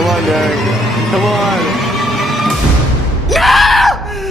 Come on, Derek. Come on. No!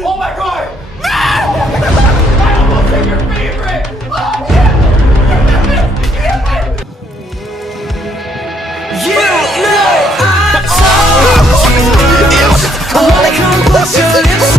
Oh my god! No! I almost hit your favorite! Oh yeah! You know I'm toxic. I'm Hey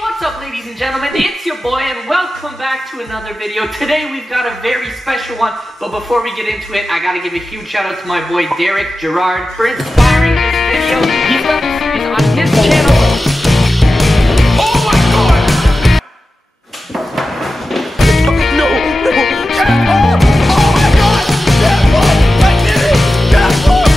what's up ladies and gentlemen? It's your boy and welcome back to another video. Today we've got a very special one, but before we get into it, I gotta give a huge shout out to my boy Derek Gerard for inspiring this video. He's series on his channel.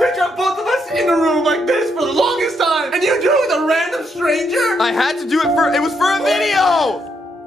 Picture of both of us in the room like this for the longest time, and you do it with a random stranger? I had to do it for, it was for a video!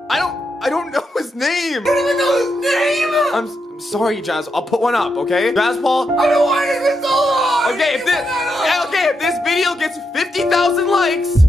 I don't, I don't know his name! I don't even know his name! I'm, I'm sorry, Jazz. I'll put one up, okay? Jaspal? I've been wanting this so long! Okay, if You this, put that yeah, up. okay, if this video gets 50,000 likes,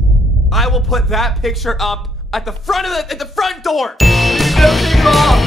I will put that picture up at the front of the, at the front door! Never take it off.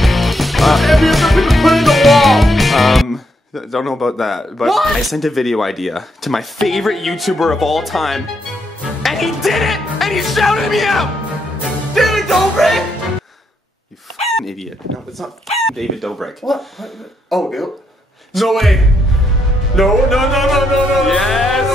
Have you ever been put in the wall? Um, don't know about that, but What? I sent a video idea to my favorite YouTuber of all time, and he did it, and he shouted me out. David Dobrik? You f***ing idiot! No, it's not f***ing David Dobrik. What? what? Oh, Bill? No way. No, no, no, no, no, no. Yes.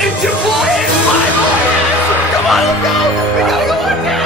It's your boy. It's my boy. Yes. Come on, let's go. We gotta go on now.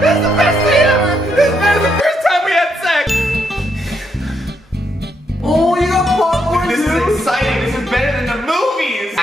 The best day ever. This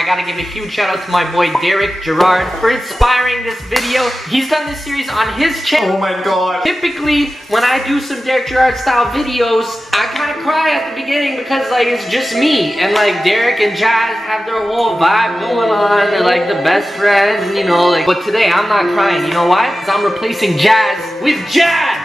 gotta give a huge shout out to my boy Derek Gerard for inspiring this video. He's done this series on his channel. Oh my god. Typically, when I do some Derek Gerard style videos, I kind of cry at the beginning because like it's just me and like Derek and Jazz have their whole vibe going on. They're like the best friends, and you know. Like, but today I'm not crying. You know why? Because I'm replacing Jazz with Jad.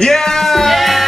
Yeah.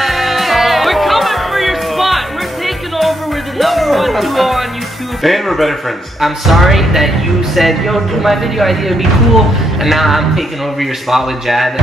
On YouTube. And we're better friends. I'm sorry that you said, yo, do my video idea, it'd be cool, and now I'm taking over your spot with Jad.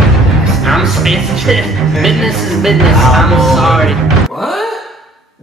I'm sorry, it's business is business. I'm sorry. What?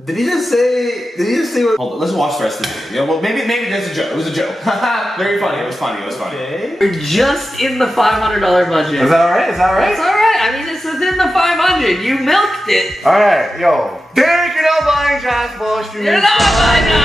Did he just say? Did he just say? What? Hold on, let's watch the rest of the video. Yeah, well, maybe maybe that's a joke. It was a joke. Very funny. It was funny. It was funny. Okay. We're just in the $500 budget. Is that alright? Is that all right? It's alright? alright, I mean, it's within the 500. You milked it. Alright, yo. Derek, you're not buying Jaspal shoes. You're not buying it.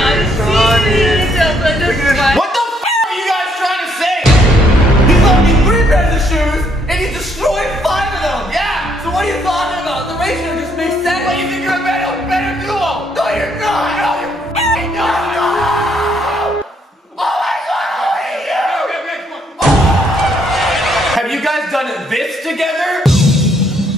What the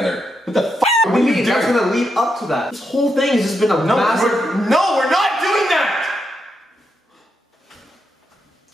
together. What the f What do you mean? That's gonna lead up to that. This whole thing has just been a No, massive. we're, no, we're not doing that.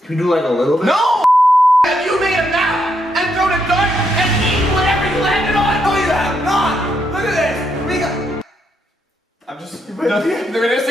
Can we do like a little bit? No. Have you made a map and thrown a dart and eaten whatever you landed on? No, you have not. Look at this. We got. I'm just. We're just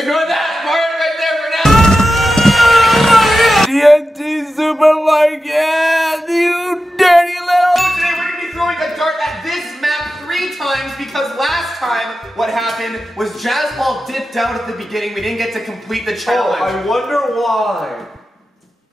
Dipped out at the beginning. We didn't get to complete the Oh, challenge. I wonder why.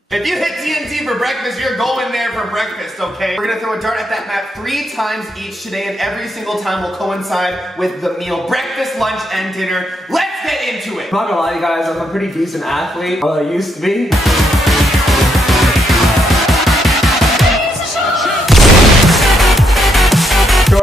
If you hit T&T for breakfast, you're going there for breakfast, okay? We're gonna throw a dart at that map three times each today, and every single time will coincide with the meal breakfast, lunch, and dinner. Let's get into it! I'm not gonna lie, you guys. I'm a pretty decent athlete. Well, I used to be.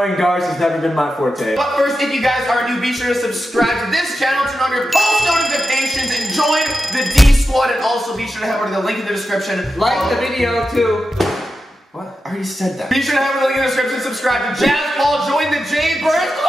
Throwing darts has never been my forte. But first, if you guys are new, be sure to subscribe to this channel, turn on your post notifications, and join the D Squad. And also be sure to head over to the link in the description. Like the video too. What? I already said that. Be sure to head over to the link in the description, subscribe to Jaspal, join the Jade Burst.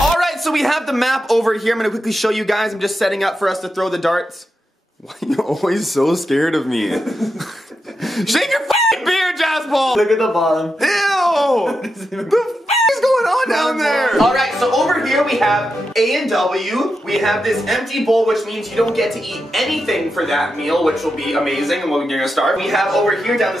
All right, so we have the map over here. I'm gonna quickly show you guys. I'm just setting up for us to throw the darts. Why are you always so scared of me? Shake your f***ing beard, Jazz Jaspal. Look at the bottom. Ew! the f is going on down there? All right, so over here we have A and W. We have this empty bowl, which means you don't get to eat anything for that meal, which will be amazing, and we're gonna start. We have over here down the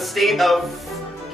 state of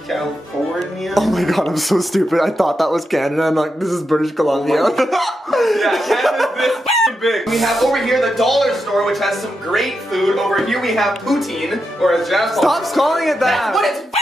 California. Oh my god, I'm so stupid. I thought that was Canada. I'm like, this is British Columbia. Yeah, Canada's this f***ing big. We have over here the dollar store, which has some great food. Over here we have poutine, or as Jazz calls Stop calling it that. That's what it's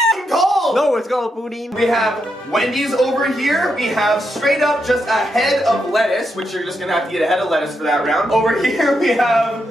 No, it's called poutine. We have Wendy's over here. We have straight up just a head of lettuce, which you're just gonna have to get a head of lettuce for that round. Over here we have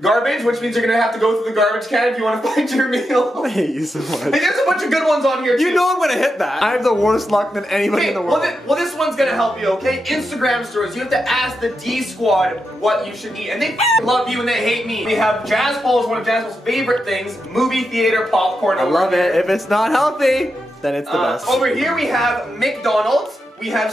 garbage, which means you're gonna have to go through the garbage can if you want to find your meal. I hate you so Hey, much. there's a bunch of good ones on here too. You know I'm gonna hit that. I have the worst luck than anybody Okay, in the well, world. well, this one's gonna help you, okay? Instagram stories. You have to ask the D Squad what you should eat, and they love you and they hate me. We have Jaspal is one of Jaspal's favorite things: movie theater popcorn. I love it. If it's not healthy, then it's the Uh, best. over here we have McDonald's. We have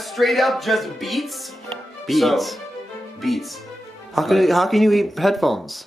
straight up just Beats. Beats. So, beats. how can you, how can you eat headphones?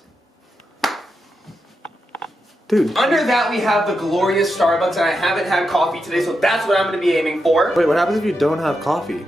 Dude. Under that we have the glorious Starbucks, and I haven't had coffee today, so that's what I'm gonna be aiming for. Wait, what happens if you don't have coffee?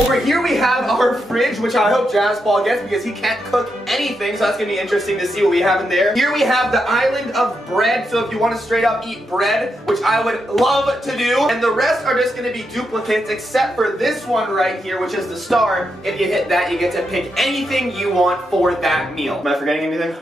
Over here we have our fridge, which I hope Jaspal gets because he can't cook anything, so that's gonna be interesting to see what we have in there. Here we have the island of bread, so if you want to straight up eat bread, which I would love to do, and the rest are just gonna be duplicates, except for this one right here, which is the star. If you hit that, you get to pick anything you want for that meal. Am I forgetting anything?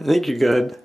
I think you're good.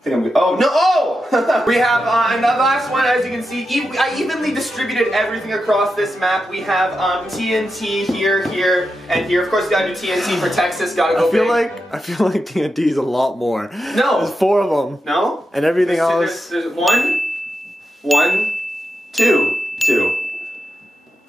I think I'm. Oh, no, oh! we have, uh, and the last one, as you can see, e I evenly distributed everything across this map. We have um, T&T here, here, and here. Of course, gotta do T&T for Texas, gotta go I feel big. like I feel like T&T is a lot more. No. There's four of them. No? And everything There's, else. there's, there's one, one, two, two.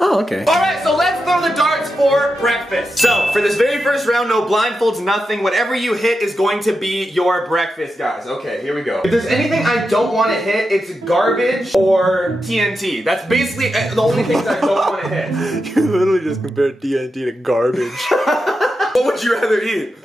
Oh, okay. Alright, so let's throw the darts for breakfast. So, for this very first round, no blindfolds, nothing. Whatever you hit is going to be your breakfast, guys. Okay, here we go. If there's anything I don't want to hit, it's garbage or T&T. That's basically uh, the only things I don't want to hit. You literally just compared T&T to garbage. What would you rather eat?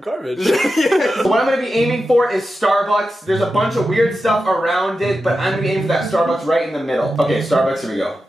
garbage. So what I'm gonna be aiming for is Starbucks. There's a bunch of weird stuff around it, but I'm gonna be aiming for that Starbucks right in the middle. Okay, Starbucks, here we go.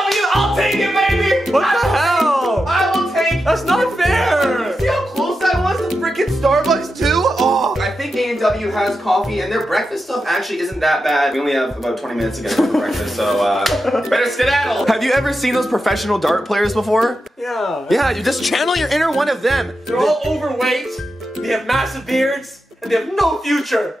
Has coffee and their breakfast stuff actually isn't that bad. We only have about 20 minutes to get for breakfast, so uh, better skedaddle. Have you ever seen those professional dart players before? Yeah. Yeah, you just channel your inner one of them. They're all overweight. They have massive beards, and they have no future.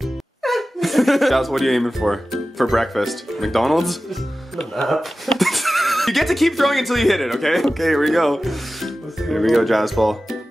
That's what are you aiming for? For breakfast? McDonald's? You get to keep throwing until you hit it, okay? Okay, here we go. Here we go, Jaspal.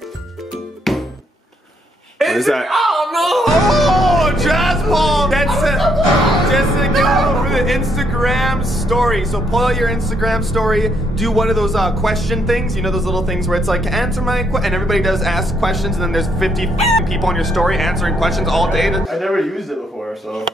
What is that? Oh no! Oh, Jaspal! That's it. Just to go for the Instagram story. So pull out your Instagram story, do one of those uh, question things. You know those little things where it's like answer my que-, and everybody does ask questions, and then there's 50 people on your story answering questions all day. I never used it before, so.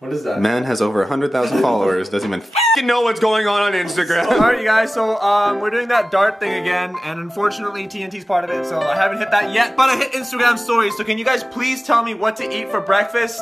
What is that? Man has over 100,000 followers. Doesn't even f***ing know what's going on on Instagram. Alright, you guys, so um, we're doing that dart thing again, and unfortunately T&T's part of it, so I haven't hit that yet, but I hit Instagram stories, so can you guys please tell me what to eat for breakfast?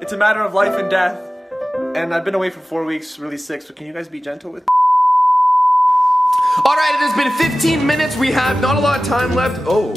It's a matter of life and death, and I've been away for four weeks, really sick, so can you guys be gentle with All right, it has been 15 minutes. We have not a lot of time left. Oh,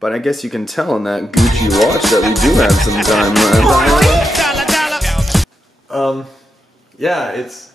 but I guess you can tell in that Gucci watch that we do have some time left. Um, yeah, it's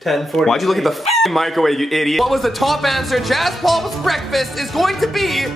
10:40. Why'd you look at the f***ing microwave, you idiot? What was the top answer? Jaspal's breakfast is going to be.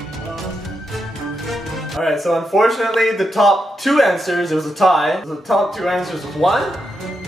Alright, so unfortunately, the top two answers, it was a tie. The top two answers was one,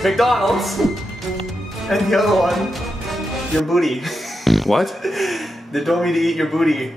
McDonald's, and the other one, your booty. What? they told me to eat your booty.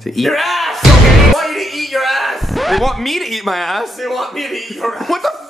To eat? Your ass! Okay! I want you to eat your ass! They want me to eat my ass. They want me to eat your ass. What the fuck? All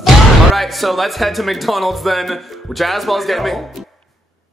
right, so let's head to McDonald's then. Jaspal's getting me.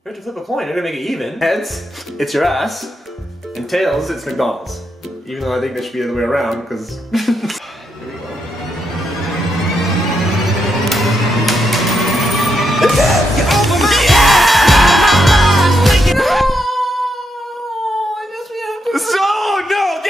We have to flip a coin. They're gonna make it even. Heads, it's your ass. And tails, it's McDonald's. Even though I think they should be the other way around, because.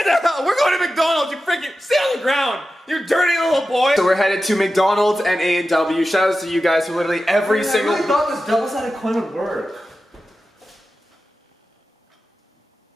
Get the hell, we're going to McDonald's, you freaking, stay on the ground, you dirty little boy. So we're headed to McDonald's and A&W. Shout out to you guys for literally every single- I really thought this double-sided coin would work.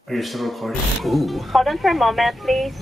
Are you still recording? Ooh. Hold on for a moment, please.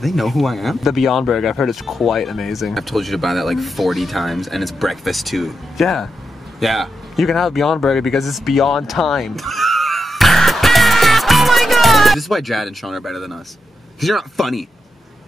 They know who I am? The Beyond Burger, I've heard it's quite amazing. I've told you to buy that like 40 times, and it's breakfast too. Yeah. Yeah. You can have Beyond Burger because it's beyond time. This is why Jad and Sean are better than us. Because you're not funny.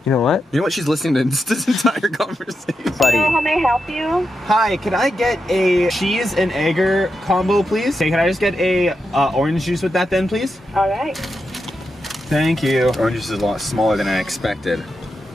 You know what? You know what? She's listening to this, this entire conversation. Hello, how may I help you? Hi, can I get a cheese and egger combo, please? Hey, can I just get a uh, orange juice with that then, please? All right. Thank you. Orange juice is a lot smaller than I expected.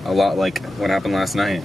A lot like what happened last night.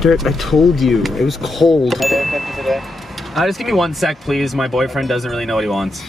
Dirt, I told you. It was cold. Uh, just give me one sec, please. My boyfriend doesn't really know what he wants.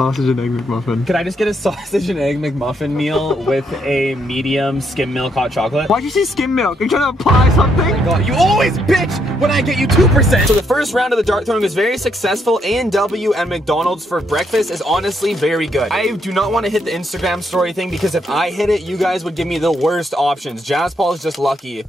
Sausage and egg McMuffin. Could I just get a sausage and egg McMuffin meal with a medium skim milk hot chocolate? Why'd you say skim milk? Are you trying to apply something? Oh God, you always bitch when I get you 2%. So the first round of the dart throwing was very successful. A&W and McDonald's for breakfast is honestly very good. I do not want to hit the Instagram story thing because if I hit it, you guys would give me the worst options. Jaspal is just lucky.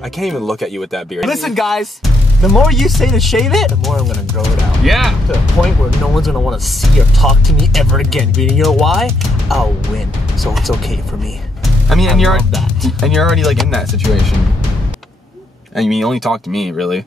I can't even look at you with that beard. Listen, guys. The more you say to shave it, the more I'm gonna grow it out. Yeah. To the point where no one's gonna wanna see or talk to me ever again. But you know why? I'll win. So it's okay for me. I mean, and I you're love that. and you're already like in that situation. And you mean you only talk to me, really.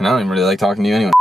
And I don't even really like talking to you anyway.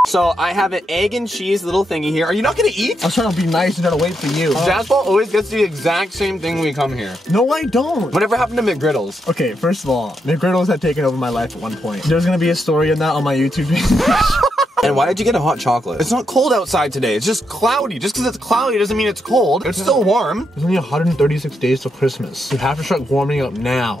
So I have an egg and cheese little thingy here. Are you not gonna eat? I'm trying to be nice and trying to wait for you. Uh, Jaspal always gets the exact same thing when we come here. No, I don't. Whatever happened to McGriddles? Okay, first of all, McGriddles had taken over my life at one point. There's gonna be a story in that on my YouTube. And why did you get a hot chocolate? It's not cold outside today. It's just cloudy. Just because it's cloudy doesn't mean it's cold. It's still warm. There's only 136 days till Christmas. You have to start warming up now.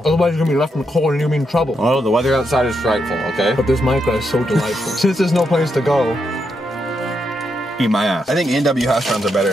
Otherwise, you're gonna be left in the cold and you're gonna be in trouble. Oh, the weather outside is frightful, okay? But this Minecraft is so delightful. Since there's no place to go, Eat my ass. I think A&W hash browns are better.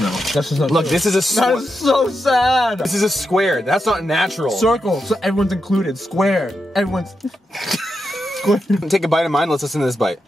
no. That's just not Look, true. this is a That square. is so sad. This is a square. That's not natural. Circle, so everyone's included. Square, everyone's. Square. Take a bite of mine. Let's listen to this bite.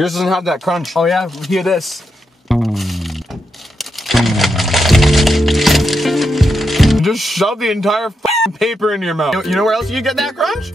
Yours doesn't have that crunch. Oh yeah, hear this. You just shove the entire f***ing paper in your mouth. You know, you know where else you get that crunch?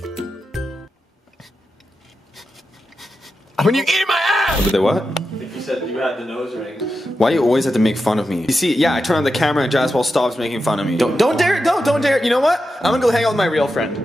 When you eat my ass! But they what? If you said you had the nose rings. Why do you always have to make fun of me? You see, yeah, I turn on the camera and Jaspal stops making fun of me. Don't, don't dare, don't, don't dare. You know what? I'm gonna go hang out with my real friend.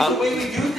Um,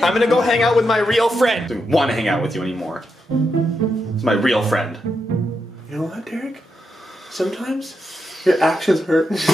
I'm gonna go hang out with my real friend. I don't want to hang out with you anymore. It's my real friend. You know what, Derek? Sometimes your actions hurt.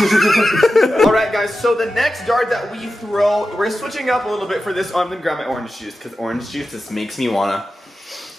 All right, guys. So the next dart that we throw, we're switching up a little bit for this. Oh, I'm gonna grab my orange juice because orange juice just makes me wanna.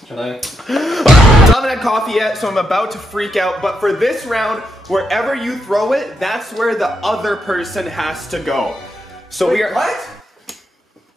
Can I? So I haven't had coffee yet, so I'm about to freak out. But for this round, wherever you throw it, that's where the other person has to go. So we are. What?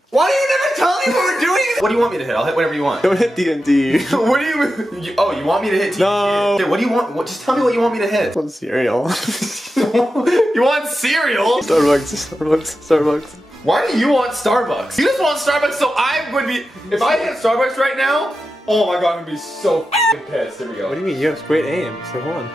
Why do you never tell me what we're doing? what do you want me to hit? I'll hit whatever you want. Don't hit DND. what do you, you? Oh, you want me to hit? T&T? No. Okay, what do you want? What, just tell me what you want me to hit. Want cereal? you want cereal? Starbucks, Starbucks, Starbucks. Why do you want Starbucks? You just want Starbucks, so I would be. If I hit Starbucks right now, oh my god, I'm gonna be so f***ing pissed. Here we go. What do you mean? You have great aim. So hold on.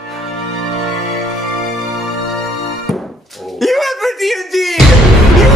Oh. You went for D&D! You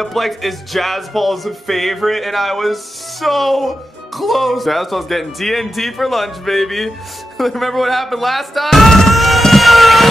Cineplex is Jaspal's favorite, and I was so close. Jaspal's getting T&T for lunch, baby. Remember what happened last time?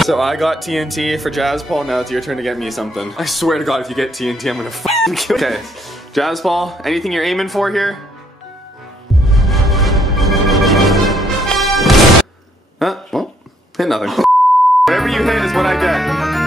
So I got T&T for Jaspal. Now it's your turn to get me something. I swear to God, if you get T&T, I'm gonna f***ing kill you. Okay, Jaspal, anything you're aiming for here? Huh? Well, hit nothing. Whatever you hit is what I get.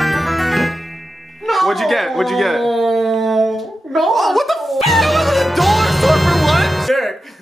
What'd you get? What'd you get? No. Oh, what the f? That was at a dollar store for lunch? Derek.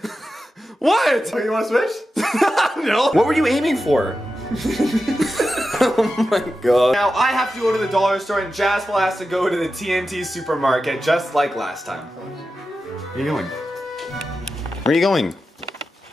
What? Oh, you want to switch? no. What were you aiming for? oh my god. Now I have to go to the dollar store and Jaspal has to go to the T&T supermarket just like last time. Where are you going? Where are you going?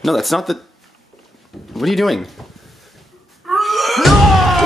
No, that's not the. What are you doing?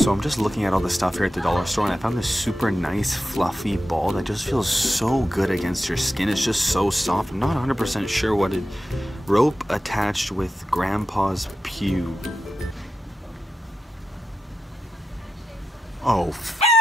So I'm just looking at all the stuff here at the dollar store and I found this super nice fluffy ball that just feels so good against your skin. It's just so soft. I'm not 100% sure what it... Rope attached with grandpa's pew. Oh,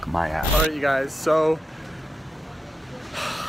my ass. Alright, you guys, so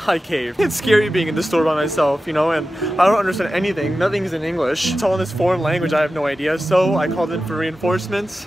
I caved. It's scary being in the store by myself, you know, and I don't understand anything. Nothing's in English. It's all in this foreign language, I have no idea. So I called in for reinforcements.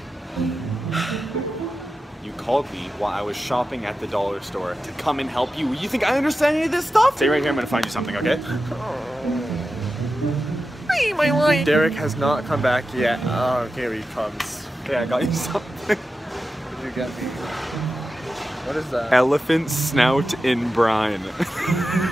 You called me while I was shopping at the dollar store to come and help you. You think I understand any of this stuff? Stay right here, I'm gonna find you something, okay? Oh. Hey, my life. Derek has not come back yet. Oh, here he comes. Okay, I got you something. What did you get me? What is that? Elephant snout in brine.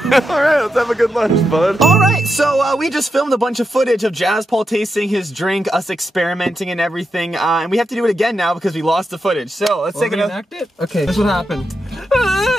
Alright, let's have a good lunch, bud. All right, so uh, we just filmed a bunch of footage of Jaspal tasting his drink, us experimenting and everything, uh, and we have to do it again now because we lost the footage. So let's take another. it? Okay, this is what happened.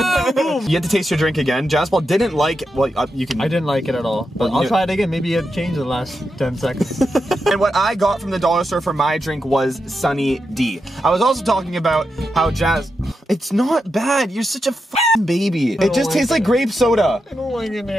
You had to taste your drink again. Jaspal didn't like. Well, uh, you can. I didn't like it at all, but I'll try it again. Maybe it changed in the last 10 seconds. And what I got from the dollar store for my drink was Sunny D. I was also talking about how Jazz. It's not bad. You're such a f***ing baby. It just like tastes like grape soda. I don't like it.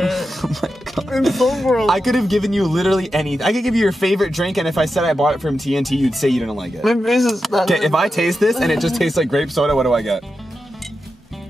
Oh my god. It's so gross. I could have given you literally anything. I could give you your favorite drink, and if I said I bought it from T&T, you'd say you didn't like it. My face is Okay, if I taste this and it just tastes like grape soda, what do I get?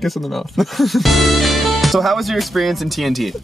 Kiss in the mouth. So, how was your experience in T&T?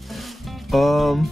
um,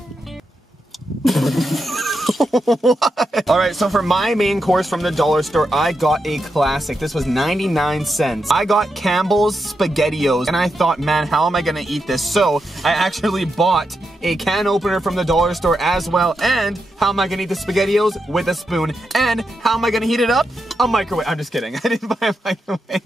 All right, so for my main course from the dollar store, I got a classic. This was 99 cents. I got Campbell's SpaghettiOs, and I thought, man, how am I gonna eat this? So I actually bought a can opener from the dollar store as well. And how am I gonna eat the SpaghettiOs? With a spoon. And how am I gonna heat it up? A microwave. I'm just kidding. I didn't buy a microwave.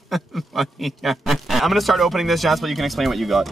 I'm gonna start opening this, Jaspal. You can explain what you got.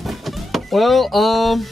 well, um,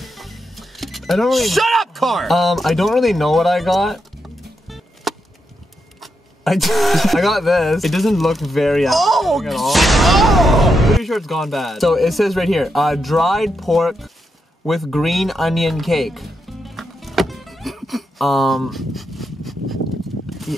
I don't really. Shut up, car! Um, I don't really know what I got. I, I got this. It doesn't look very Oh, appetizing at all. Pretty sure it's gone bad. So it says right here, uh, dried pork with green onion cake. Um. y-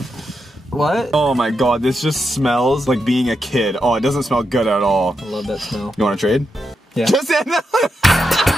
What? Oh my god, this just smells like being a kid. Oh, it doesn't smell good at all. I love that smell. You want to trade? Yeah. Just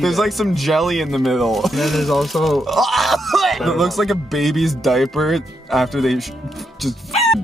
There's like some jelly in the middle. Then there's also it looks like a baby's diaper after they just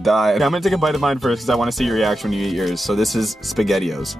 die. I'm gonna take a bite of mine first because I want to see your reaction when you eat yours. So this is SpaghettiOs.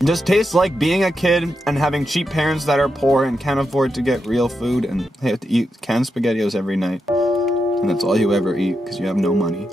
It just tastes like being a kid and having cheap parents that are poor and can't afford to get real food and they have to eat canned SpaghettiOs every night. And that's all you ever eat because you have no money.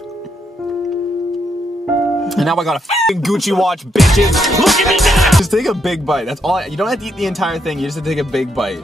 And now I got a fucking Gucci watch, bitches. Look at me now. Just take a big bite. That's all. You don't have to eat the entire thing. You just have to take a big bite.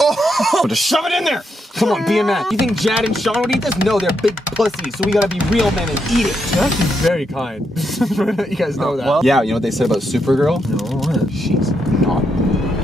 Oh, just shove it in there. Come on, be a man. You think Jad and Sean would eat this? No, they're big pussies. So we gotta be real men and eat it. You're actually very kind. you guys know uh, that. yeah, you know what they said about Supergirl? No, what? She's not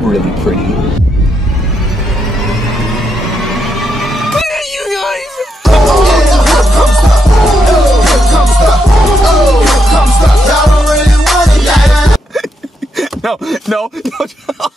really pretty. No, no, no.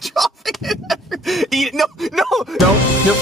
Dropping it. Eat it. No, no, no, no.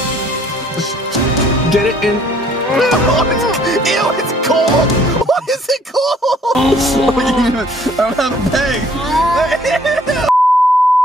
Get it in. Oh, it's, ew, it's cold. Why is it cold? I don't have a bag.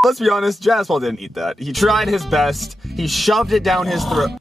Let's be honest, Jaspal didn't eat that. He tried his best. He shoved it down his throat.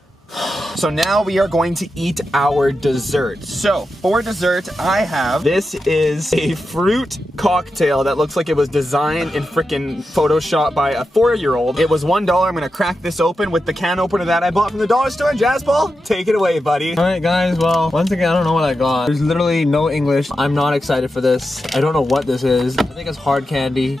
So now we are going to eat our dessert. So for dessert, I have this is a fruit cocktail that looks like it was designed in frickin' Photoshop by a four-year-old. It was one dollar. I'm gonna crack this open with the can opener that I bought from the dollar store. Jaspal, take it away, buddy. Alright guys, well, once again, I don't know what I got. There's literally no English. I'm not excited for this. I don't know what this is. I think it's hard candy,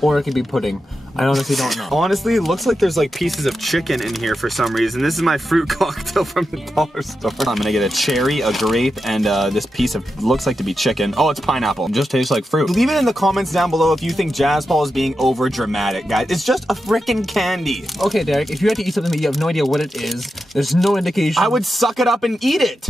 or it could be pudding. I honestly don't know. Honestly, it looks like there's like pieces of chicken in here for some reason. This is my fruit cocktail from the dollar store. I'm gonna get a cherry, a grape, and uh, this piece of looks like to be chicken. Oh, it's pineapple. It just tastes like fruit. Leave it in the comments down below if you think Jaspal is being over dramatic, guys. It's just a freaking candy. Okay, Derek, if you had to eat something that you have no idea what it is, there's no indication. I would suck it up and eat it.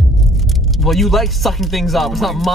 Well, you like sucking things up. it's not my.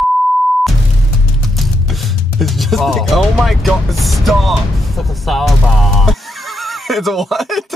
It's Just oh. think- oh my god, stop. It's a sour ball. It's a what?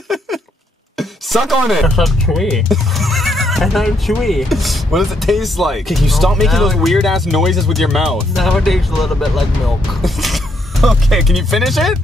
Suck on it. It's like chewy. It's not chewy. What does it taste like? Can you stop making those weird ass noises with your mouth? Now it tastes a little bit like milk. Okay, can you finish it?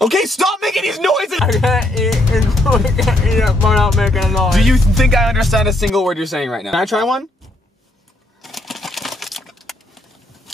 Okay, stop making these noises! I can't eat it. I can't eat it without making a noise. Do you think I understand a single word you're saying right now? Can I try one?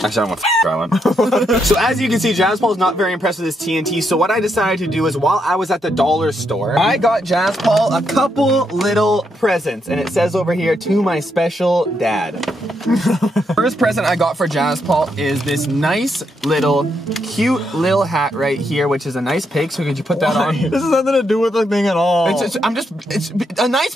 Actually, I don't want to try one. so as you can see, Jaspal's not very impressed with this T&T. So what I decided to do is while I was at the dollar store, I got Jaspal a couple little presents. And it says over here, to my special dad. First present I got for Jaspal is this nice little, cute little hat right here, which is a nice pig. So could you put that on? This has nothing to do with the thing at all. It's, it's- I'm just, it's a nice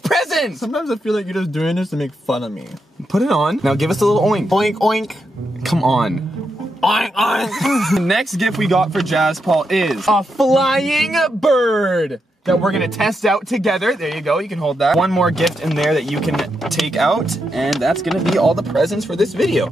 present. Sometimes I feel like you're just doing this to make fun of me. Put it on. Now give us a little oink. Oink oink. Come on. Oink oink. The next gift we got for Jaspal is a flying bird that we're gonna test out together. There you go, you can hold that. One more gift in there that you can take out, and that's gonna be all the presents for this video.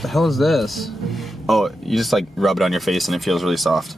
the hell is this? Oh, you just like rub it on your face and it feels really soft.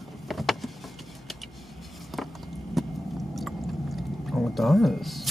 Oh, it does.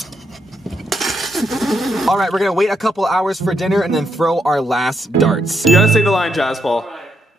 All right, we're gonna wait a couple hours for dinner and then throw our last darts. You gotta say the line, Jaspal.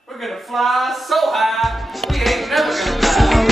We're gonna fly so high, we ain't never gonna die.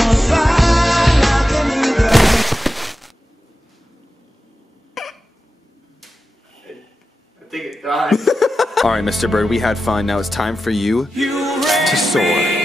I think it died. All right, Mr. Bird, we had fun. Now it's time for you to soar.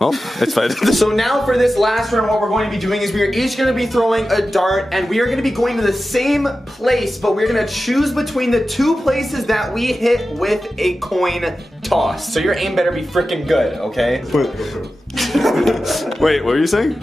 Well, it's fine. so now for this last round, what we're going to be doing is we are each going to be throwing a dart, and we are going to be going to the same place, but we're going to choose between the two places that we hit with a coin toss. So your aim better be freaking good, okay? Wait, what are you saying?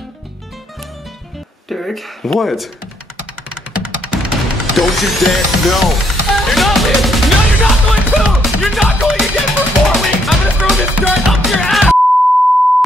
Derek. What? Don't you dare! No!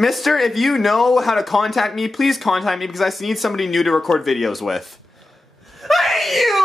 Mister, if you know how to contact me, please contact me because I need somebody new to record videos with. I hate you.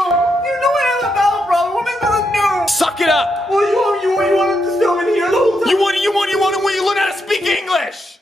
You know I have a bowel problem. What am I gonna do? Suck it up! Well, you want you want you want to film in here the whole time. You want, you want, you want, you learn how to speak English!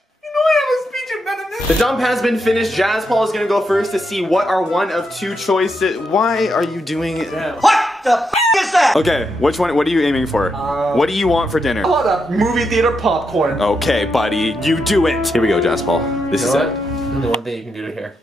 The dump has been finished. Jaspal is gonna go first to see what are one of two choices. Why are you doing it? What the f is that? Okay, which one? What are you aiming for? Uh, what do you want for dinner? I want a movie theater popcorn. Okay, buddy, you do it. Here we go, Jaspal. This is it. Only one thing you can do to here.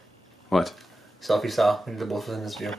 What? Selfie style. We need the both of them in this view.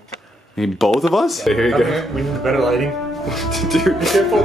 You need both of us? Here you go. we need better lighting. Dude.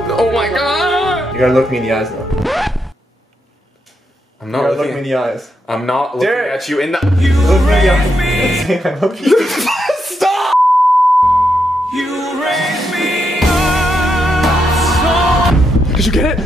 Oh my god! You gotta look me in the eyes though. I'm not gotta look looking. me in the eyes. I'm not looking Derek. at you in the. Look me in the eyes. Say I love you. Stop! Did you get it?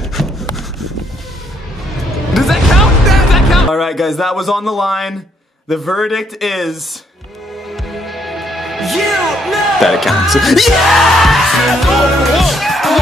Does that count? Does that count? All right, guys, that was on the line. The verdict is. That it counts. Oh,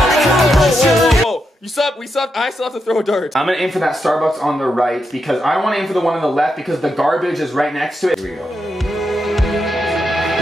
whoa, you still have, we still have, I still have to throw a dart. I'm gonna aim for that Starbucks on the right because I want to aim for the one on the left because the garbage is right next to it. Here we go.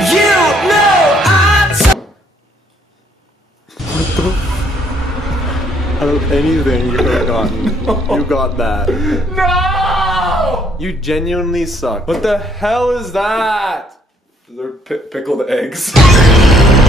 You know I. What Out of anything you could have gotten, you got that. No! You genuinely suck. What the hell is that? They're pickled eggs.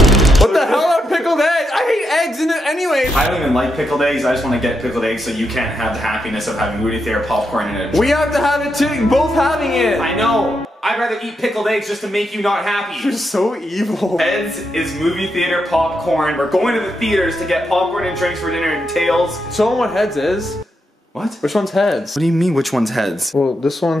What the hell are pickled eggs? I hate eggs in it anyways. I don't even like pickled eggs. I just want to get pickled eggs so you can't have the happiness of having Woody Thayer popcorn in it. We have to have it too. Both having it. I know. I'd rather eat pickled eggs just to make you not happy. You're so evil. Heads is movie theater popcorn. We're going to the theaters to get popcorn and drinks for dinner and tails. Show them what heads is. What? Which one's heads? What do you mean which one's heads? Well, this one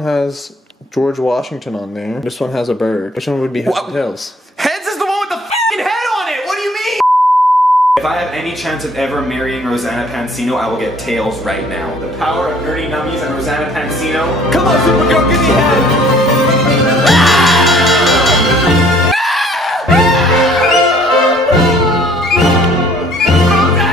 has George Washington on there. This one has a bird. Which one would be heads What? and tails? Heads is the one with the fucking head on it! What do you mean? If I have any chance of ever marrying Rosanna Pansino, I will get tails right now. The power of nerdy nummies and Rosanna Pansino. Come on, Supergirl, give me head.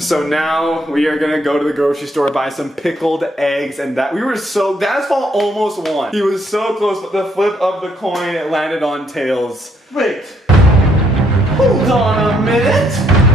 So now we are gonna go to the grocery store, buy some pickled eggs, and that we were so that's fall almost won. He was so close, but the flip of the coin it landed on tails. Wait. Hold on a minute.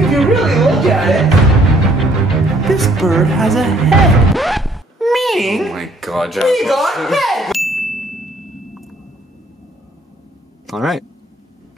If you really look at it, this bird has a head. Meaning, Oh my god, he Jaspal. got head. All right.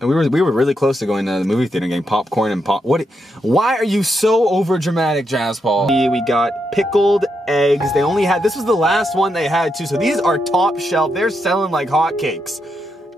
And we were we were really close to going to the movie theater and getting popcorn and pop. What? Why are you so over dramatic, Jaspal? We we got pickled eggs. They only had this was the last one they had too. So these are top shelf. They're selling like hotcakes.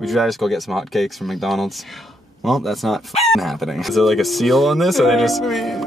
Would you rather just go get some hotcakes from McDonald's? Well, that's not f***ing happening. Is there like a seal on this, or they just? Please,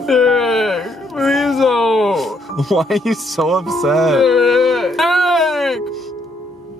please, oh. Why are you so upset? Derek,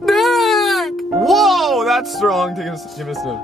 Derek. Whoa, that's strong. Give us, give us some.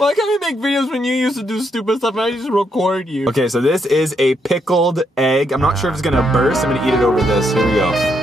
Why can't we make videos when you used to do stupid stuff and I just record you? Okay, so this is a pickled egg. I'm not sure if it's gonna burst. I'm gonna eat it over this. Here we go.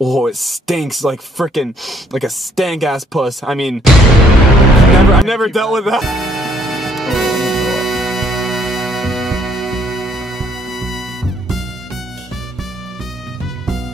Oh, it stinks like frickin' like a stank ass puss. I mean, I've never, I've never dealt with that.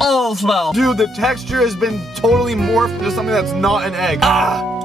Oh, smell. Dude, the texture has been totally morphed into something that's not an egg. Ah!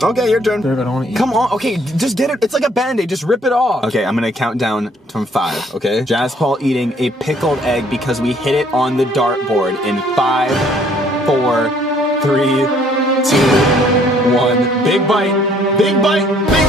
Okay, your turn. I don't want to eat. Come on, okay, just get it. It's like a band-aid, just rip it off. Okay, I'm gonna count down from five, okay? Jaspal eating a pickled egg because we hit it on the dartboard in five, four, three, two, one. Big bite, big bite, big.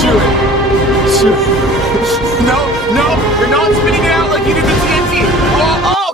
Chew it. Chew it.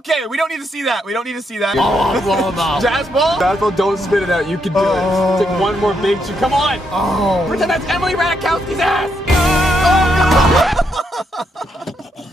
Okay, we don't need to see that. We don't need to see that. Oh, Jaspal? Jazz Paul, don't spit it out. You can do it. Oh. Take one more big chew. Come on. Oh. Pretend that's Emily Ratajkowski's ass.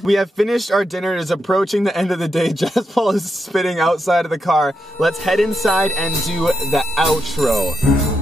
We have finished our dinner. It is approaching the end of the day. Jaspal is spitting outside of the car. Let's head inside and do the outro.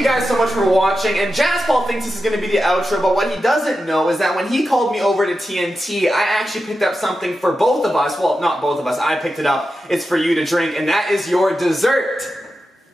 You guys so much for watching, and Jaspal thinks this is going to be the outro, but what he doesn't know is that when he called me over to T&T, I actually picked up something for both of us. Well, not both of us, I picked it up. It's for you to drink, and that is your dessert.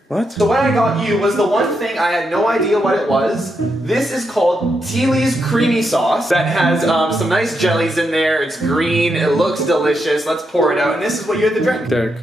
What? So what I got you was the one thing I had no idea what it was. This is called Teely's Creamy Sauce that has um, some nice jellies in there. It's green, it looks delicious. Let's pour it out, and this is what you have to drink. Derek.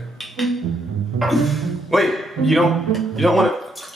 Wait, you don't, you don't want to...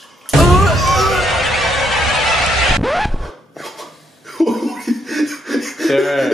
Derek.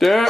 Derek.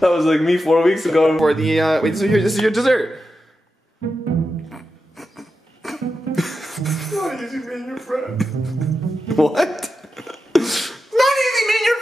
That was like me four weeks ago. For the, uh, wait, so here, this is your dessert. What? Not easy being your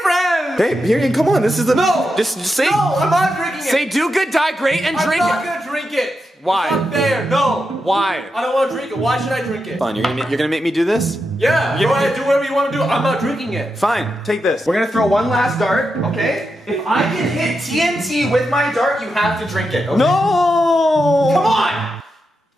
friend. Hey, here you come on. This is the No. Just, just say. No, I'm not drinking it. Say do good, die great, and I'm drink it. I'm not gonna drink it. Why? It's not there. No. Why? I don't want to drink it. Why should I drink it? Fine. You're gonna you're gonna make me do this. Yeah. You- Go ahead. Do whatever you want to do. I'm not drinking it. Fine. Take this. We're gonna throw one last dart. Okay. If I can hit T&T with my dart, you have to drink it. Okay? No! Come on.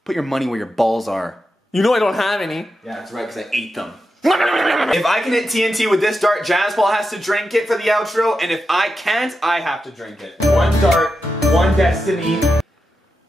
Put your money where your balls are. You know I don't have any. Yeah, that's right, because I ate them. If I can hit T&T with this dart, Jaspal has to drink it for the outro, and if I can't, I have to drink it. One dart, one destiny,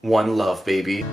one love, baby.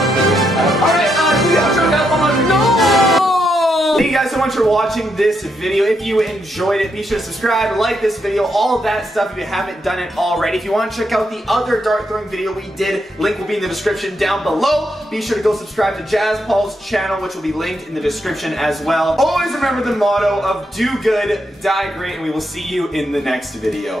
Thank you guys so much for watching this video. If you enjoyed it, be sure to subscribe, like this video, all that stuff if you haven't done it already. If you want to check out the other dart throwing video we did, link will be in the description down below. Be sure to go subscribe to Jaspal's channel, which will be linked in the description as well. Always remember the motto of do good, die great, and we will see you in the next video.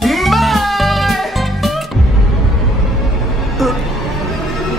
Bye!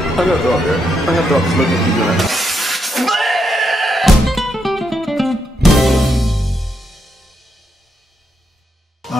I'm gonna throw up, I'm gonna looking at you doing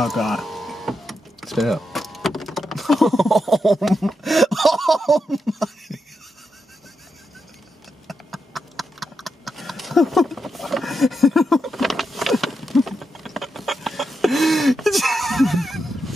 Oh god. Spit it out.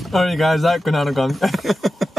Alright guys, that have gone